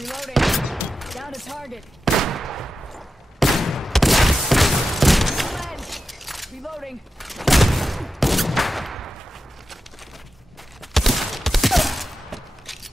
Reloading. Down to target. Reloading.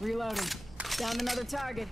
Reloading. Down another target.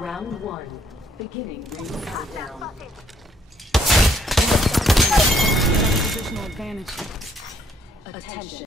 Round one. Beginning ring countdown. Positional advantage. Attention.